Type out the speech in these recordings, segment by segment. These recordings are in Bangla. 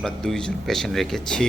আমরা দুইজন পেশেন্ট রেখেছি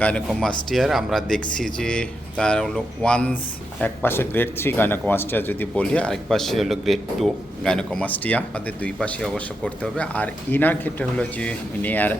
গাইনোকোমাস্টিয়ার আমরা দেখছি যে তার হলো ওয়ান্স এক পাশে গ্রেড থ্রি গাইনোকোমাস্টিয়া যদি বলি, আরেক পাশে হলো গ্রেড টু গাইনোকোমাস্টিয়া আমাদের দুই পাশে অবশ্য করতে হবে। আর ইনার ক্ষেত্রে হলো যে ইনি আর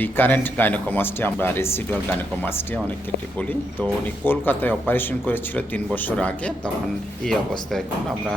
রিকারেন্ট গাইনোকোমাস্টিয়া আমরা রেসিডুয়াল গাইনোকোমাস্টিয়া অনেক ক্ষেত্রে বলি। তো উনি কলকাতায় অপারেশন করেছিল তিন বছর আগে, তখন এই অবস্থায় এখন আমরা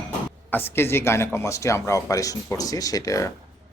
আজকে যে গাইনোকোমাস্টিয়া আমরা অপারেশন করছি, সেটা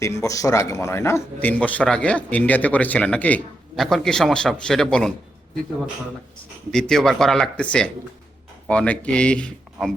তিন বছর আগে মনে হয় না? তিন বছর আগে ইন্ডিয়াতে করেছিলেন নাকি? এখন কি সমস্যা? সেটা বলুন। দ্বিতীয়বার করা লাগতেছে? অনেকেই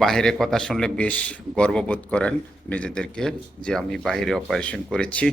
বাইরের কথা শুনলে বেশ গর্ববোধ করেন নিজেদেরকে যে আমি বাইরে অপারেশন করেছি।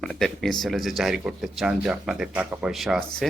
মানে দ্যাট মিনস হলো যে জাহির করতে চান যে আপনাদের টাকা পয়সা আছে।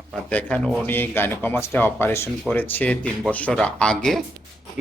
আপনার দেখেন উনি গাইনোকমাসটা অপারেশন করেছে তিন বছর আগে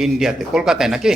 ইন্ডিয়াতে কলকাতায় নাকি?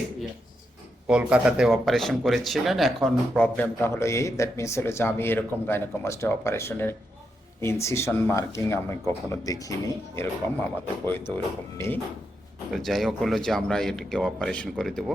কলকাতাতে অপারেশন করেছিলেন, এখন প্রবলেমটা হলো এই দ্যাট মিনস হলো যে আমি এরকম গাইনোকোমাস্টে অপারেশনের ইনসিশন মার্কিং আমি কখনো দেখিনি, এরকম আমাদের বইতে ওরকম নেই। তো যাই হোক হলো যে আমরা এটাকে অপারেশন করে দেবো।